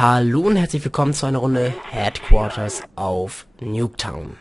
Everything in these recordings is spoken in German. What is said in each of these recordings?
Hallo und herzlich willkommen zu einer Runde Headquarters auf Nuketown.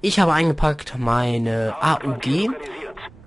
Ich habe eingepackt meine AUG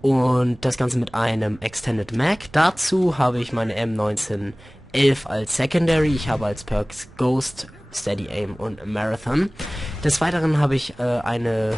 und das Ganze mit einem Extended Mag. Dazu habe ich meine M1911 als Secondary. Ich habe als Perks Ghost, Steady Aim und Marathon. Des Weiteren habe ich äh, eine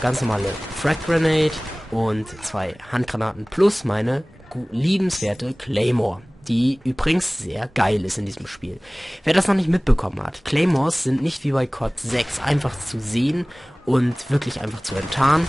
ganz normale Frag Grenade und zwei Handgranaten plus meine liebenswerte Claymore die übrigens sehr geil ist in diesem Spiel. Wer das noch nicht mitbekommen hat, Claymores sind nicht wie bei COD 6 einfach zu sehen und wirklich einfach zu enttarnen,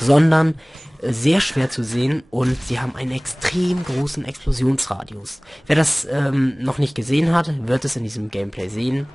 sondern äh, sehr schwer zu sehen und sie haben einen extrem großen Explosionsradius. Wer das ähm, noch nicht gesehen hat, wird es in diesem Gameplay sehen.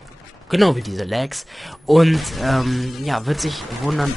Genau wie diese Lags. Und ähm, ja, wird sich wundern,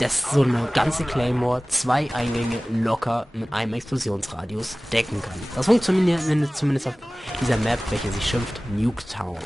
dass so eine ganze Claymore zwei Eingänge locker mit einem Explosionsradius decken kann. Das funktioniert zumindest auf dieser Map, welche sich schimpft Nuketown.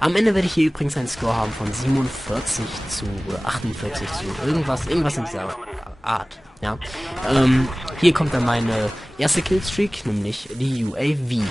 Am Ende werde ich hier übrigens einen Score haben von 47 zu 48 zu irgendwas, irgendwas in dieser Art. Ja. Ähm, hier kommt dann meine erste Killstreak, nämlich die UAV,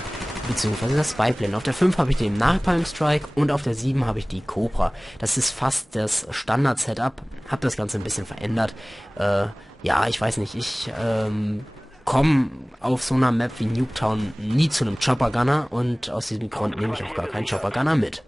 beziehungsweise das Spyplane. Auf der 5 habe ich den Napalm Strike und auf der 7 habe ich die Cobra. Das ist fast das Standard-Setup. Hab das Ganze ein bisschen verändert. Äh, ja, ich weiß nicht, ich ähm, komme auf so einer Map wie Nuketown nie zu einem Chopper Gunner und aus diesem Grund nehme ich auch gar keinen Chopper Gunner mit.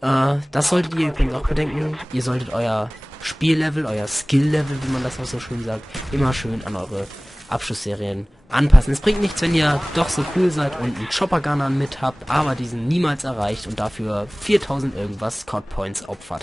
Äh, das solltet ihr übrigens auch bedenken. Ihr solltet euer Spiellevel, euer Skill-Level, wie man das auch so schön sagt, immer schön an eure Abschlussserien anpassen. Es bringt nichts, wenn ihr doch so cool seid und einen Chopper Gunner mit habt, aber diesen niemals erreicht und dafür 4000 irgendwas Cod Points opfert.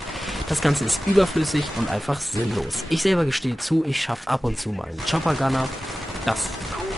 Das Ganze ist überflüssig und einfach sinnlos. Ich selber gestehe zu, ich schaffe ab und zu mal einen Chopper Gunner. Das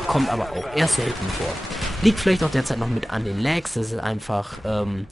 kommt aber auch eher selten vor. Liegt vielleicht auch derzeit noch mit an den Lags, das ist einfach, ähm,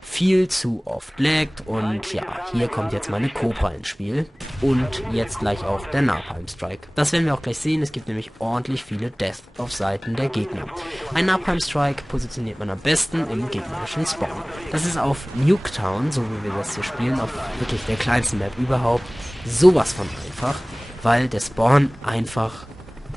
viel zu oft laggt und ja, hier kommt jetzt meine Cobra ins Spiel und jetzt gleich auch der Napalm Strike. Das werden wir auch gleich sehen, es gibt nämlich ordentlich viele Death auf Seiten der Gegner. Ein Napalm Strike positioniert man am besten im gegnerischen Spawn. Das ist auf Nuketown, so wie wir das hier spielen, auf wirklich der kleinsten Map überhaupt, sowas von einfach, weil der Spawn einfach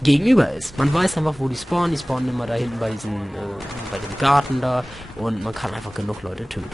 gegenüber ist. Man weiß einfach, wo die spawnen. Die spawnen immer da hinten bei diesem, äh, bei dem Garten da und man kann einfach genug Leute töten.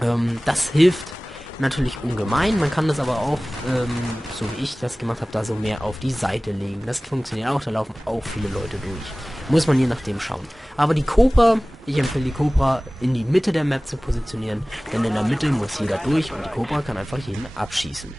Ähm, das hilft natürlich ungemein. Man kann das aber auch, ähm, so wie ich das gemacht habe, da so mehr auf die Seite legen. Das funktioniert auch. Da laufen auch viele Leute durch. Muss man je nachdem schauen. Aber die Cobra, ich empfehle die Cobra in die Mitte der Map zu positionieren, denn in der Mitte muss jeder durch und die Cobra kann einfach jeden abschießen.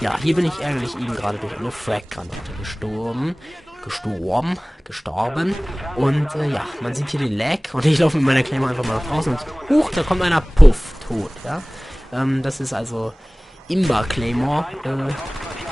Ja, hier bin ich ärgerlich eben gerade durch eine Frag-Granate gestorben. Gestorben, gestorben. Und äh, ja, man sieht hier den Lag und ich laufe mit meiner Claymore einfach mal nach draußen und huch, da kommt einer Puff, tot, ja. Ähm, das ist also Imba Claymore, äh,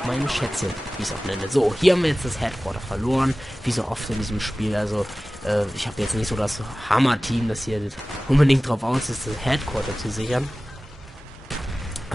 meine Schätze, wie ich es auch nenne. So, hier haben wir jetzt das Headquarter verloren, wie so oft in diesem Spiel. Also, äh, ich habe jetzt nicht so das Hammer-Team, das hier unbedingt drauf aus ist, das Headquarter zu sichern.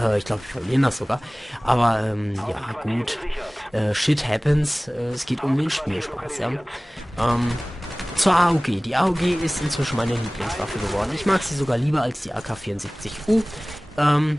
Äh, ich glaube, wir verlieren das sogar. Aber ähm, ja, gut. Äh, shit happens. Äh, es geht um den Spielspaß, ja. Ähm, zur AOG. Die AOG ist inzwischen meine Lieblingswaffe geworden. Ich mag sie sogar lieber als die AK-74U. Ähm,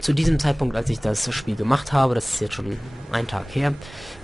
zu diesem Zeitpunkt, als ich das Spiel gemacht habe, das ist jetzt schon ein Tag her,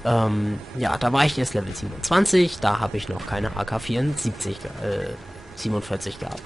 ähm, ja, da war ich erst Level 27, da habe ich noch keine AK-74 äh, 47 gehabt.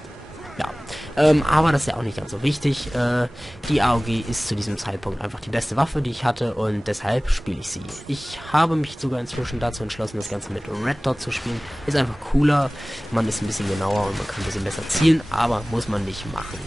Ja, ähm, aber das ist ja auch nicht ganz so wichtig. Äh, die AOG ist zu diesem Zeitpunkt einfach die beste Waffe, die ich hatte und deshalb spiele ich sie. Ich habe mich sogar inzwischen dazu entschlossen, das Ganze mit Red Dot zu spielen. Ist einfach cooler, man ist ein bisschen genauer und man kann ein bisschen besser zielen, aber muss man nicht machen.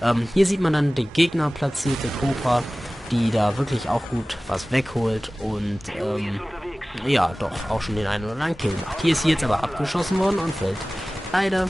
Ähm, hier sieht man dann den Gegner platzierte Cobra, die da wirklich auch gut was wegholt und ähm, ja, doch auch schon den einen oder anderen Kill macht. Hier ist sie jetzt aber abgeschossen worden und fällt leider,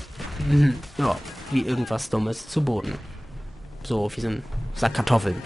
ja, wie irgendwas Dummes zu Boden. So wie so ein Sack Kartoffeln.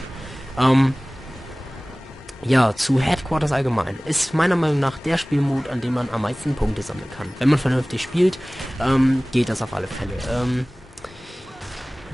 Ähm, ja, zu Headquarters allgemein. Ist meiner Meinung nach der Spielmod, an dem man am meisten Punkte sammeln kann. Wenn man vernünftig spielt, ähm, geht das auf alle Fälle. Ähm,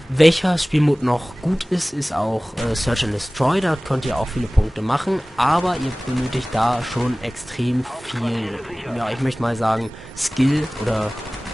welcher Spielmod noch gut ist, ist auch äh, Search and Destroy. Da könnt ihr auch viele Punkte machen, aber ihr benötigt da schon extrem viel, ja, ich möchte mal sagen, Skill oder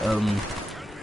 ähm,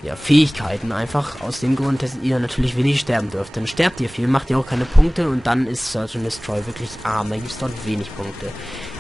ja, Fähigkeiten einfach aus dem Grund, dass ihr natürlich wenig sterben dürft. Dann sterbt ihr viel, macht ihr auch keine Punkte und dann ist Search and Destroy wirklich arm. Da gibt es dort wenig Punkte.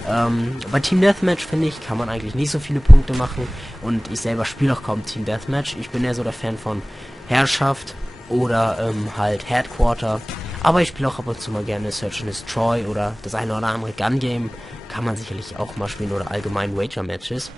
Ähm, bei Team Deathmatch finde ich, kann man eigentlich nicht so viele Punkte machen und ich selber spiele auch kaum Team Deathmatch. Ich bin eher so der Fan von Herrschaft oder ähm, halt Headquarter. Aber ich spiele auch ab und zu mal gerne Search and Destroy oder das eine oder andere Gun Game. Kann man sicherlich auch mal spielen oder allgemein Wager Matches.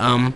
Ähm,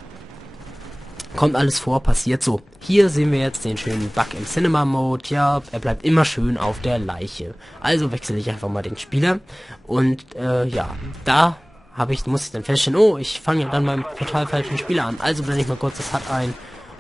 Kommt alles vor, passiert so. Hier sehen wir jetzt den schönen Bug im Cinema Mode. Ja, er bleibt immer schön auf der Leiche. Also wechsle ich einfach mal den Spieler. Und äh, ja, da habe ich, muss ich dann feststellen, oh, ich fange ja dann beim total falschen Spieler an. Also blende ich mal kurz das HUD ein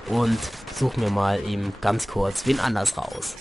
und suche mir mal eben ganz kurz wen anders raus.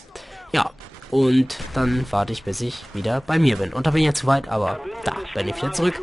Ja, und dann warte ich, bis ich wieder bei mir bin. Und da bin ich ja zu weit, aber da bin ich wieder zurück.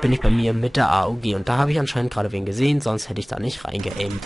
Bin ich bei mir mit der AUG. Und da habe ich anscheinend gerade wen gesehen, sonst hätte ich da nicht reingeaimt.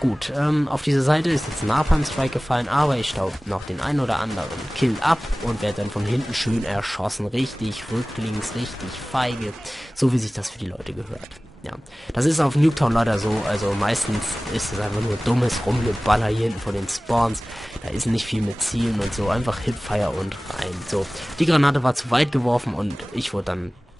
Gut, ähm, auf diese Seite ist jetzt ein Napalm Strike gefallen, aber ich staub noch den einen oder anderen Kill ab und werde dann von hinten schön erschossen. Richtig rücklings, richtig feige. So wie sich das für die Leute gehört. Ja, das ist auf Nuketown leider so, also meistens ist es einfach nur dummes Rumgeballer hier hinten vor den Spawns. Da ist nicht viel mit Zielen und so, einfach Hipfire und rein. So, die Granate war zu weit geworfen und ich wurde dann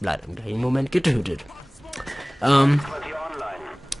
leider im gleichen Moment getötet. Ähm,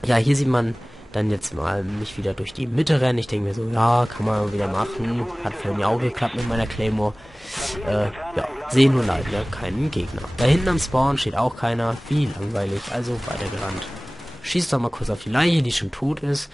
ja, hier sieht man dann jetzt mal mich wieder durch die Mitte rennen. Ich denke mir so, ja, kann man wieder machen. Hat für mich auch geklappt mit meiner Claymore. Äh, ja, sehen nur leider keinen Gegner. Da hinten am Spawn steht auch keiner. Wie langweilig. Also weitergerannt. Schießt doch mal kurz auf die Leiche, die schon tot ist.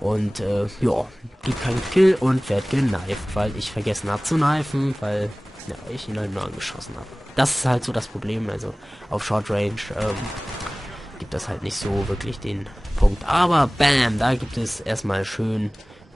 Und äh, ja, gibt keinen Kill und wird geneift, weil ich vergessen habe zu kneifen, weil ja, ich ihn halt nur angeschossen habe. Das ist halt so das Problem. Also auf Short Range ähm, gibt das halt nicht so wirklich den Punkt. Aber bam, da gibt es erstmal schön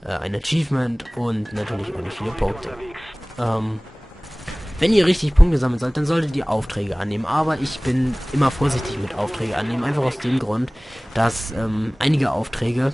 äh, ein Achievement und natürlich auch nicht viele Punkte. Ähm, wenn ihr richtig Punkte sammeln sollt, dann solltet ihr Aufträge annehmen. Aber ich bin immer vorsichtig mit Aufträge annehmen. Einfach aus dem Grund, dass ähm, einige Aufträge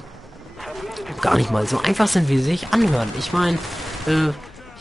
gar nicht mal so einfach sind, wie sie sich anhören. Ich meine, äh,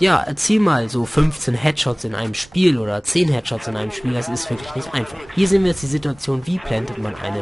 ja, erziel mal so 15 Headshots in einem Spiel oder 10 Headshots in einem Spiel, das ist wirklich nicht einfach. Hier sehen wir jetzt die Situation, wie plantet man eine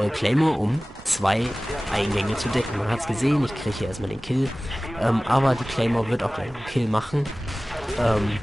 äh, Claymore, um zwei Eingänge zu decken. Man hat es gesehen, ich kriege hier erstmal den Kill, ähm, aber die Claymore wird auch gleich einen Kill machen. Ähm,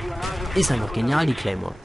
ist einfach genial, die Claymore.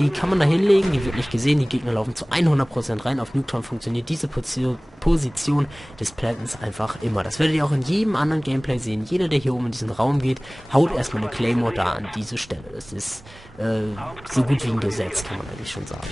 Die kann man da hinlegen, die wird nicht gesehen, die Gegner laufen zu 100% rein. Auf Nuketown funktioniert diese Position des Plantens einfach immer. Das werdet ihr auch in jedem anderen Gameplay sehen. Jeder, der hier oben in diesen Raum geht, haut erstmal eine Claymore da an diese Stelle. Das ist äh, so gut wie ein Gesetz, kann man eigentlich schon sagen.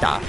Da.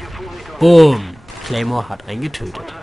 Boom. Claymore hat einen getötet.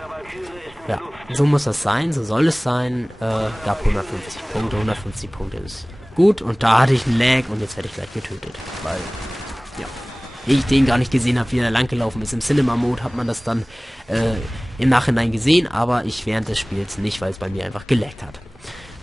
Ja, so muss das sein, so soll es sein. Äh, gab 150 Punkte, 150 Punkte ist Gut, und da hatte ich einen Lag und jetzt werde ich gleich getötet. Weil, ja, ich den gar nicht gesehen habe, wie er lang gelaufen ist. Im Cinema-Mode hat man das dann äh, im Nachhinein gesehen, aber ich während des Spiels nicht, weil es bei mir einfach geleckt hat.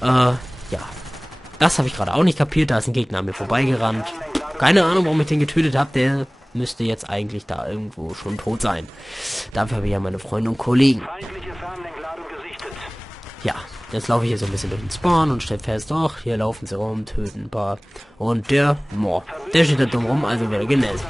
Äh, ja. Das habe ich gerade auch nicht kapiert. Da ist ein Gegner an mir vorbeigerannt. Keine Ahnung, warum ich den getötet habe. Der müsste jetzt eigentlich da irgendwo schon tot sein. Dafür habe ich ja meine Freunde und Kollegen. Jetzt laufe ich hier so ein bisschen durch den Spawn und stelle fest, doch, hier laufen sie rum, töten ein paar. Und der, boah, der steht da dumm rum, also wird er genäst.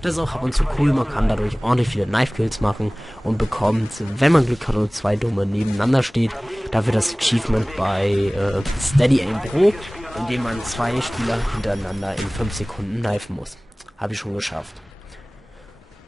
Das ist auch ab und zu cool, man kann dadurch ordentlich viele Knife-Kills machen und bekommt, wenn man Glück hat und zwei Dumme nebeneinander steht, dafür das Achievement bei äh, Steady Aim Pro, indem man zwei Spieler hintereinander in 5 Sekunden knifen muss. Habe ich schon geschafft.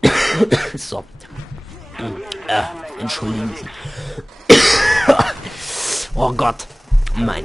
so. Äh, entschuldigen Sie. Oh Gott. Mein.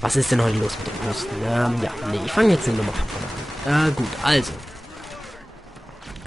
Was ist denn heute los mit dem Husten? Ähm, ja, nee, ich fange jetzt die Nummer von an. Äh, gut, also.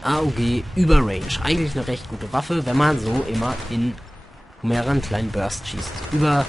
AOG über Range. Eigentlich eine recht gute Waffe, wenn man so immer in mehreren kleinen Bursts schießt. Über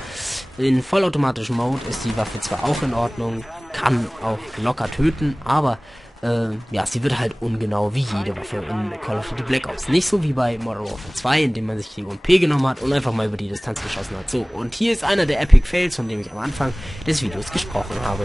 in vollautomatischen Mode ist die Waffe zwar auch in Ordnung, kann auch locker töten, aber äh, ja, sie wird halt ungenau wie jede Waffe in Call of Duty Black Ops. Nicht so wie bei Modern Warfare 2, in dem man sich die UMP genommen hat und einfach mal über die Distanz geschossen hat. So, und hier ist einer der Epic Fails, von dem ich am Anfang des Videos gesprochen habe.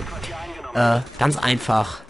Äh, ganz einfach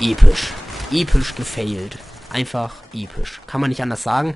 episch. Episch gefailt. Einfach episch. Kann man nicht anders sagen.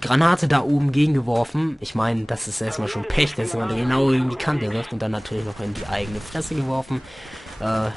Granate da oben gegengeworfen. Ich meine, das ist erstmal schon Pech, dass man genau in die Kante wirft und dann natürlich noch in die eigene Fresse geworfen. Äh, ja,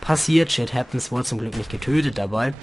passiert, shit happens, wurde zum Glück nicht getötet dabei.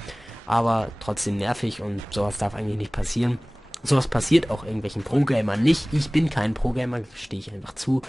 Aber trotzdem nervig und sowas darf eigentlich nicht passieren. Sowas passiert auch irgendwelchen Pro-Gamern nicht. Ich bin kein Pro-Gamer, stehe ich einfach zu.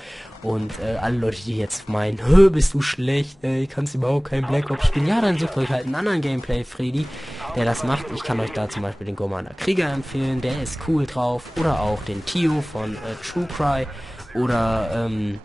Und äh, alle Leute, die jetzt meinen, Hö, bist du schlecht, ey, kannst überhaupt kein Black Ops spielen. Ja, dann sucht euch halt einen anderen Gameplay, Freddy, der das macht. Ich kann euch da zum Beispiel den Commander Krieger empfehlen, der ist cool drauf. Oder auch den Tio von äh, True Cry. Oder, ähm,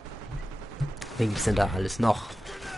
wen gibt's denn da alles noch?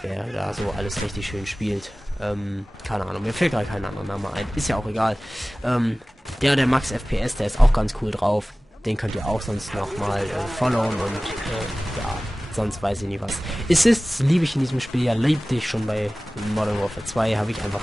Wer da so alles richtig schön spielt. Ähm, keine Ahnung, mir fällt gerade kein anderer Name ein. Ist ja auch egal. Ähm, ja, der Max FPS, der ist auch ganz cool drauf. Den könnt ihr auch sonst nochmal äh, followen und äh, ja, sonst weiß ich nie was. Assists liebe ich in diesem Spiel ja, liebte ich schon bei Modern Warfare 2, habe ich einfach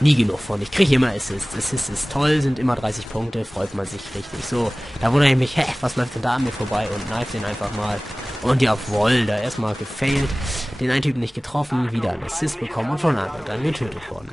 nie genug von. Ich kriege immer Assists. Assists ist toll, sind immer 30 Punkte, freut man sich richtig. So, da wundere ich mich, hä, was läuft denn da an mir vorbei und knife den einfach mal. Und jawohl, da erstmal gefailt, den einen Typen nicht getroffen, wieder ein Assist bekommen und von anderen dann getötet worden.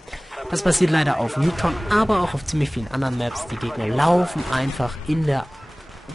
Das passiert leider auf Newton, aber auch auf ziemlich vielen anderen Maps. Die Gegner laufen einfach in der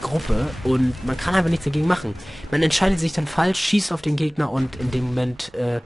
Gruppe und man kann einfach nichts dagegen machen. Man entscheidet sich dann falsch, schießt auf den Gegner und in dem Moment äh,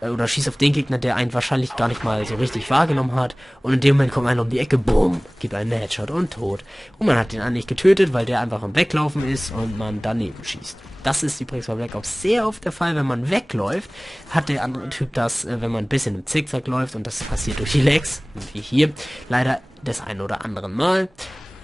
oder schießt auf den Gegner, der einen wahrscheinlich gar nicht mal so richtig wahrgenommen hat. Und in dem Moment kommt einer um die Ecke, bumm, gibt einen Headshot und tot. Und man hat den eigentlich getötet, weil der einfach am Weglaufen ist und man daneben schießt. Das ist übrigens bei Black Ops sehr oft der Fall, wenn man wegläuft, hat der andere Typ das, äh, wenn man ein bisschen im Zickzack läuft und das passiert durch die Legs, wie hier, leider das ein oder anderen Mal,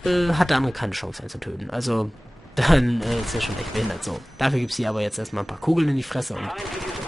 äh, hat der andere keine Chance einen zu töten. Also dann äh, ist er schon echt behindert. So, dafür gibt es hier aber jetzt erstmal ein paar Kugeln in die Fresse und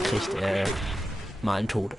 kriegt äh, mal einen Tode.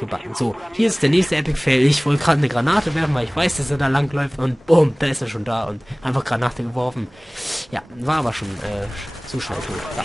Gebacken. So, hier ist der nächste Epic Fail. Ich wollte gerade eine Granate werfen, weil ich weiß, dass er da lang läuft und bumm, da ist er schon da und einfach Granate geworfen. Ja, war aber schon äh, zu schnell tot. Ja.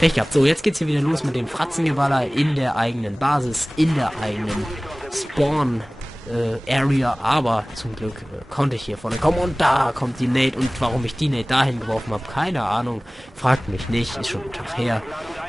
Pech gehabt. So, jetzt geht's hier wieder los mit dem Fratzengewaller in der eigenen Basis, in der eigenen Spawn äh, Area, aber zum Glück äh, konnte ich hier vorne kommen. Und da kommt die Nate. Und warum ich die Nate dahin geworfen habe, keine Ahnung, fragt mich nicht, ist schon ein Tag her,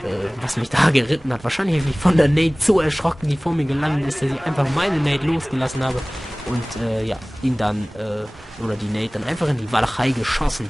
äh, was mich da geritten hat. Wahrscheinlich habe ich von der Nate so erschrocken, die vor mir gelandet ist, dass ich einfach meine Nate losgelassen habe. Und äh, ja, ihn dann, äh, oder die Nate dann einfach in die Walachei geschossen.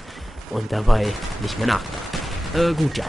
Und dabei nicht mehr nachgedacht. Äh, gut, ja.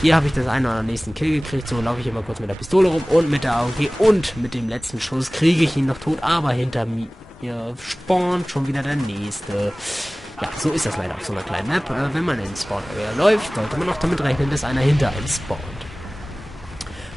Hier habe ich das eine oder nächsten Kill gekriegt. So laufe ich immer kurz mit der Pistole rum und mit der AOG und mit dem letzten Schuss kriege ich ihn noch tot. Aber hinter mir spawnt schon wieder der nächste. Ja, so ist das leider auf so einer kleinen Map. Äh, wenn man in Spawn Area läuft, sollte man auch damit rechnen, dass einer hinter einem spawnt.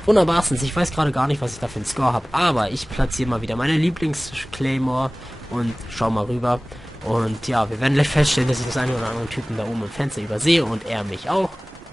Wunderbarstens, ich weiß gerade gar nicht, was ich da für einen Score habe, aber ich platziere mal wieder meine Lieblings-Claymore und schau mal rüber. Und ja, wir werden gleich feststellen, dass ich das eine oder andere Typen da oben im Fenster übersehe und er mich auch.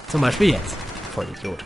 Zum Beispiel jetzt. Voll Idiot.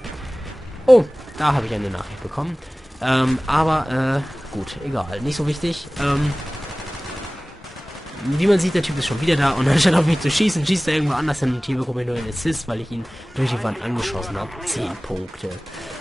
Oh, da habe ich eine Nachricht bekommen. Ähm, aber, äh, gut, egal. Nicht so wichtig. Ähm, wie man sieht, der Typ ist schon wieder da und anstatt auf mich zu schießen, schießt er irgendwo anders hin und hier bekomme ich nur einen Assist, weil ich ihn durch die Wand angeschossen habe. 10 Punkte.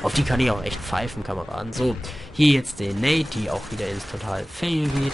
Auf die kann ich auch echt pfeifen, Kameraden. So, hier jetzt den Nate, die auch wieder ins Total Fail geht.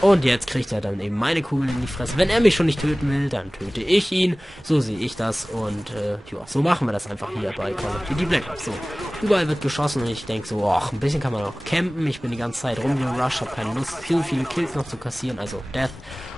Und jetzt kriegt er dann eben meine Kugel in die Fresse. Wenn er mich schon nicht töten will, dann töte ich ihn. So sehe ich das. Und äh, ja, so machen wir das einfach hier bei Call of Duty Black Ops. So, überall wird geschossen und ich denke so, ach, ein bisschen kann man auch campen. Ich bin die ganze Zeit rumgerusht, habe keine Lust, viel, viele Kills noch zu kassieren, also Death.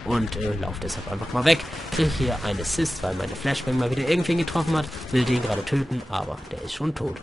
Und äh, laufe deshalb einfach mal weg. Kriege hier einen Assist, weil meine Flashbang mal wieder irgendwen getroffen hat. Will den gerade töten, aber der ist schon tot.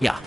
Ja,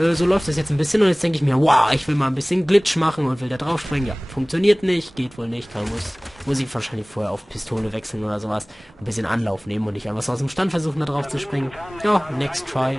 äh, so läuft das jetzt ein bisschen und jetzt denke ich mir, wow, ich will mal ein bisschen Glitch machen und will da drauf springen. Ja, funktioniert nicht, geht wohl nicht, kann, muss, muss ich wahrscheinlich vorher auf Pistole wechseln oder sowas. Ein bisschen Anlauf nehmen und nicht einfach so aus dem Stand versuchen, da drauf zu springen. Ja, next try.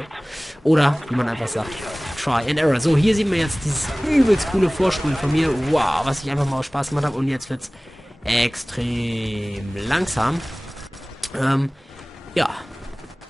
Oder, wie man einfach sagt, try and error. So, hier sieht man jetzt dieses übelst coole Vorspulen von mir. Wow, was ich einfach mal aus Spaß gemacht habe und jetzt wird's extrem langsam. Ähm, ja.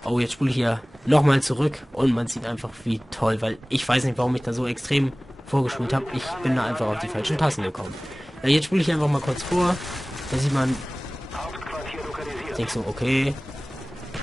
Oh, jetzt spule ich hier nochmal zurück und man sieht einfach wie toll, weil ich weiß nicht, warum ich da so extrem vorgespielt habe. Ich bin da einfach auf die falschen Tassen gekommen. Ja, jetzt spule ich einfach mal kurz vor. Da sieht man... Ich denke so, okay.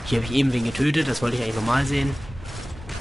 Hier habe ich eben wen getötet, das wollte ich eigentlich normal sehen.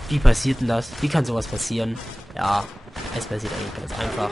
Wie passiert denn das? Wie kann sowas passieren? Ja, es passiert eigentlich ganz einfach.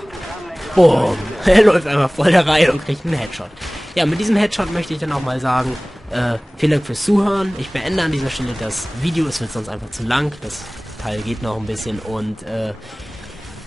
Boom! Er läuft einfach voll der Reihe und kriegt einen Headshot. Ja, mit diesem Headshot möchte ich dann auch mal sagen, äh, vielen Dank fürs Zuhören. Ich beende an dieser Stelle das Video. Es wird sonst einfach zu lang. Das Teil geht noch ein bisschen. Und äh,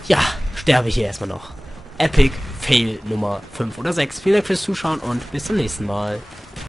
ja, sterbe ich hier erstmal noch. Epic Fail Nummer 5 oder 6. Vielen Dank fürs Zuschauen und bis zum nächsten Mal.